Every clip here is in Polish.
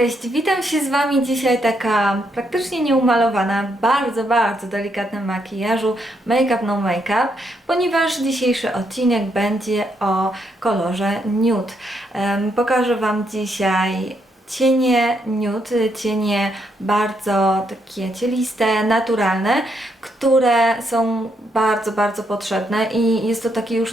Cześć, witam się z Wami dzisiaj taka praktycznie nieumalowana, bardzo, bardzo delikatna makijażu Make Up No Make Up, ponieważ dzisiejszy odcinek będzie o kolorze nude. Em, pokażę Wam dzisiaj cienie nude, cienie bardzo takie cieliste, naturalne, które są bardzo, bardzo potrzebne i jest to taki już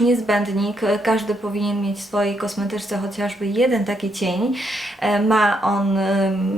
niezbędnik. Każdy powinien mieć w swojej kosmetyczce chociażby jeden taki cień. E, Ma on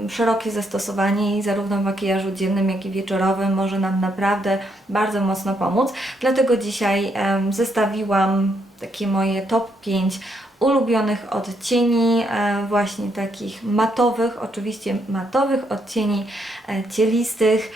szerokie zastosowanie i zarówno w makijażu dziennym, jak i wieczorowym może nam naprawdę bardzo mocno pomóc. Dlatego dzisiaj zestawiłam takie moje top 5 ulubionych odcieni, e, właśnie takich matowych, oczywiście matowych odcieni e, cielistych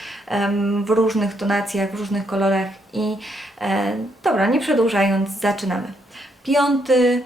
w różnych tonacjach, w różnych kolorach i e, dobra, nie przedłużając, zaczynamy. Piąty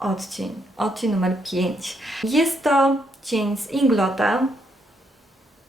odcień, odcień numer 5. Jest to cień z Inglota,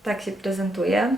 tak się prezentuje.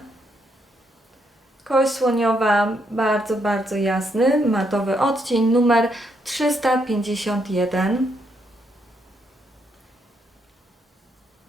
Kość słoniowa, bardzo, bardzo jasny, matowy odcień, numer 351.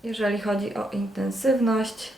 Jeżeli chodzi o intensywność,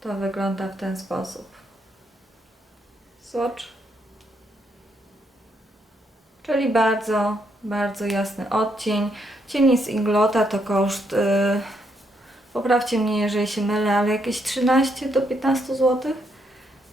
to wygląda w ten sposób. Swatch. Czyli bardzo, bardzo jasny odcień. Cień z Inglota to koszt, yy, poprawcie mnie jeżeli się mylę, ale jakieś 13 do 15 zł.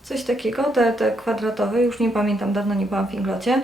Coś takiego, te, te kwadratowe, już nie pamiętam, dawno nie byłam w Inglocie.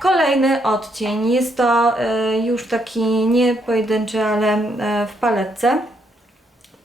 Kolejny odcień, jest to y, już taki nie pojedynczy, ale y, w paletce.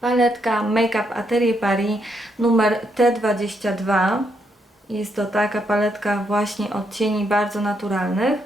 Paletka Make Up Atelier Paris numer T22. Jest to taka paletka właśnie odcieni bardzo naturalnych.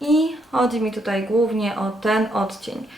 I chodzi mi tutaj głównie o ten odcień.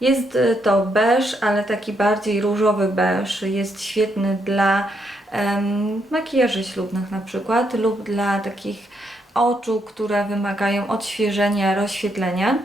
Jest y, to beż, ale taki bardziej różowy beż. Jest świetny dla em, makijaży ślubnych na przykład lub dla takich oczu, które wymagają odświeżenia, rozświetlenia.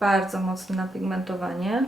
Bardzo mocne napigmentowanie.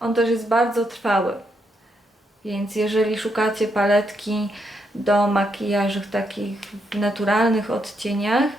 On też jest bardzo trwały. Więc jeżeli szukacie paletki do makijaży w takich naturalnych odcieniach,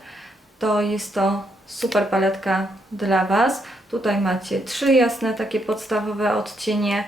to jest to super paletka dla Was. Tutaj macie trzy jasne takie podstawowe odcienie,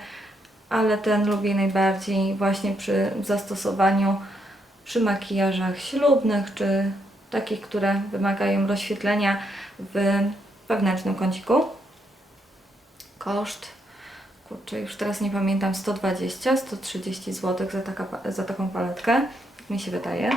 ale ten lubię najbardziej właśnie przy zastosowaniu przy makijażach ślubnych, czy takich, które wymagają rozświetlenia w wewnętrznym kąciku. Koszt kurczę, już teraz nie pamiętam, 120, 130 zł za, taka, za taką paletkę, jak mi się wydaje.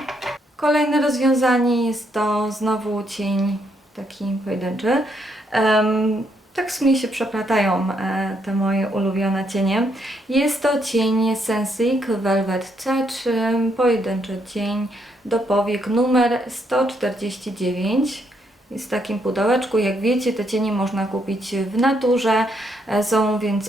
Kolejne rozwiązanie jest to znowu cień taki pojedynczy. Em, tak w sumie się przeplatają e, te moje ulubione cienie. Jest to cień Sensic Velvet Touch, pojedynczy cień do powiek numer 149. Jest w takim pudełeczku. Jak wiecie, te cienie można kupić w naturze, e, są więc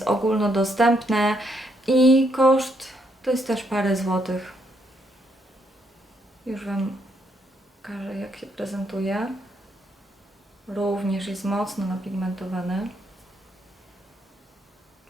ogólnodostępne i koszt to jest też parę złotych. Już Wam pokażę, jak się prezentuje. Również jest mocno napigmentowany.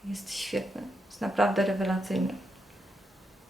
Jest świetny, jest naprawdę rewelacyjny.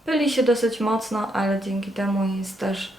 Pyli się dosyć mocno, ale dzięki temu jest też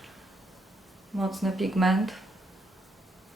mocny pigment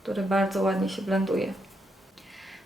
który bardzo ładnie się blenduje.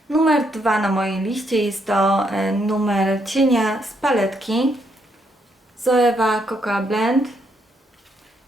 Numer dwa na mojej liście jest to e, numer cienia z paletki Zoewa Coca Blend.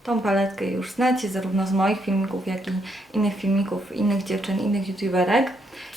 Tą paletkę już znacie zarówno z moich filmików, jak i innych filmików innych dziewczyn, innych youtuberek.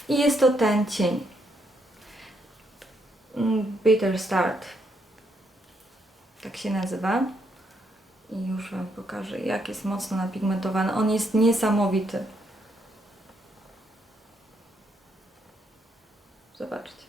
I jest to ten cień. Mm, Bitter Start. Tak się nazywa. I już Wam pokażę, jak jest mocno napigmentowany. On jest niesamowity. Zobaczcie.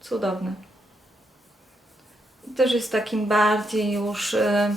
Cudowny. I Też jest takim bardziej już y,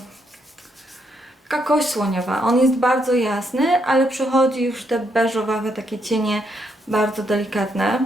taka kość słoniowa. On jest bardzo jasny, ale przechodzi już te beżowawe takie cienie bardzo delikatne,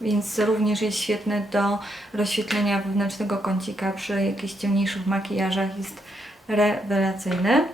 więc również jest świetny do rozświetlenia wewnętrznego kącika przy jakichś ciemniejszych makijażach. Jest rewelacyjny.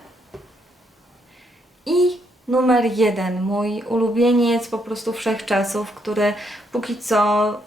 I numer jeden, mój ulubieniec po prostu wszechczasów, który póki co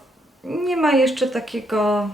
nie ma jeszcze takiego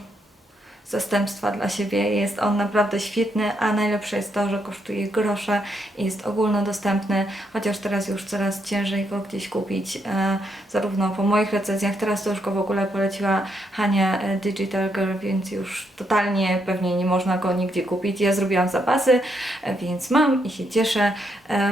zastępstwa dla siebie. Jest on naprawdę świetny, a najlepsze jest to, że kosztuje grosze i jest ogólnodostępny, chociaż teraz już coraz ciężej go gdzieś kupić, e, zarówno po moich recenzjach, teraz to już go w ogóle poleciła Hania e, Digital Girl, więc już totalnie pewnie nie można go nigdzie kupić. Ja zrobiłam zapasy, e, więc mam i się cieszę,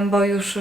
bo już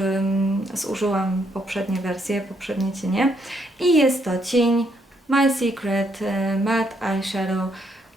zużyłam poprzednie wersje, poprzednie cienie. I jest to cień My Secret Matte Eyeshadow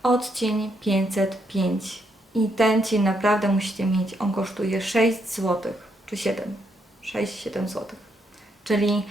odcień 505. I ten cień naprawdę musicie mieć. On kosztuje 6 zł, czy 7. 6-7 zł. Czyli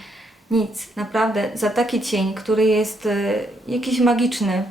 nic, naprawdę za taki cień, który jest e, jakiś magiczny,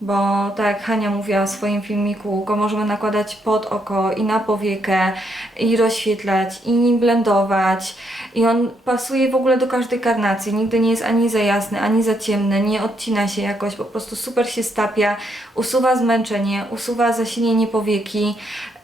bo tak jak Hania mówiła w swoim filmiku, go możemy nakładać pod oko i na powiekę i rozświetlać i nim blendować i on pasuje w ogóle do każdej karnacji, nigdy nie jest ani za jasny, ani za ciemny, nie odcina się jakoś, po prostu super się stapia, usuwa zmęczenie, usuwa zasinienie powieki,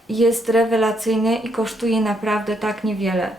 jest rewelacyjny i kosztuje naprawdę tak niewiele.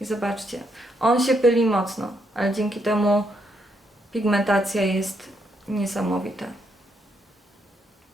I zobaczcie, on się pyli mocno, ale dzięki temu pigmentacja jest niesamowita.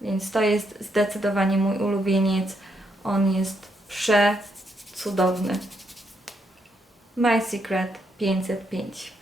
Więc to jest zdecydowanie mój ulubieniec. On jest przecudowny. My Secret 505.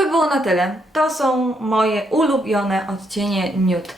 By było na tyle. To są moje ulubione odcienie nude.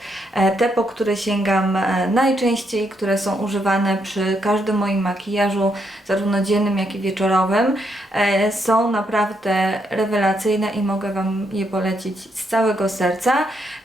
Te, po które sięgam e, najczęściej, które są używane przy każdym moim makijażu, zarówno dziennym, jak i wieczorowym, e, są naprawdę rewelacyjne i mogę Wam je polecić z całego serca.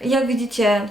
Jak widzicie,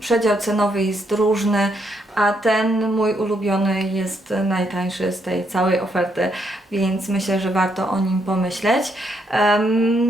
przedział cenowy jest różny, a ten mój ulubiony jest najtańszy z tej całej oferty, więc myślę, że warto o nim pomyśleć.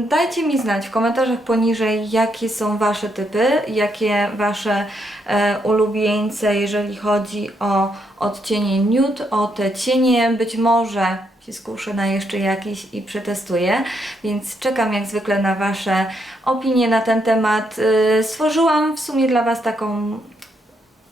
Dajcie mi znać w komentarzach poniżej, jakie są Wasze typy, jakie Wasze e, ulubieńce, jeżeli chodzi o odcienie nude, o te cienie, być może skuszę na jeszcze jakiś i przetestuję, więc czekam jak zwykle na Wasze opinie na ten temat. Y, Stworzyłam w sumie dla Was taką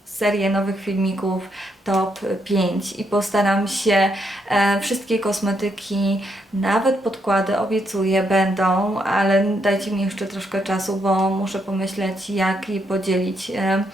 serię nowych filmików top 5 i postaram się e, wszystkie kosmetyki, nawet podkłady obiecuję będą, ale dajcie mi jeszcze troszkę czasu, bo muszę pomyśleć jak je podzielić. E,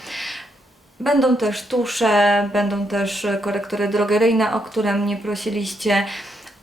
Będą też tusze, będą też korektory drogeryjne, o które mnie prosiliście,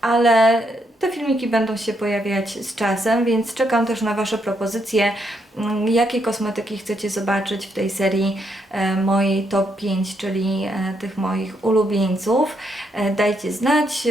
ale te filmiki będą się pojawiać z czasem, więc czekam też na Wasze propozycje, mm, jakie kosmetyki chcecie zobaczyć w tej serii e, mojej top 5, czyli e, tych moich ulubieńców. E, Dajcie znać,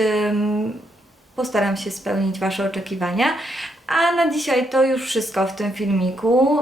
postaram się spełnić Wasze oczekiwania. A na dzisiaj to już wszystko w tym filmiku.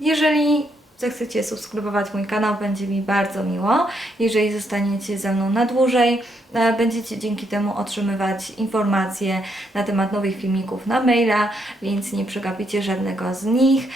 Jeżeli zechcecie subskrybować mój kanał, będzie mi bardzo miło. Jeżeli zostaniecie ze mną na dłużej, e, będziecie dzięki temu otrzymywać informacje na temat nowych filmików na maila, więc nie przegapicie żadnego z nich.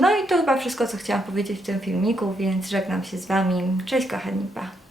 No i to chyba wszystko, co chciałam powiedzieć w tym filmiku, więc żegnam się z Wami. Cześć kochani, pa!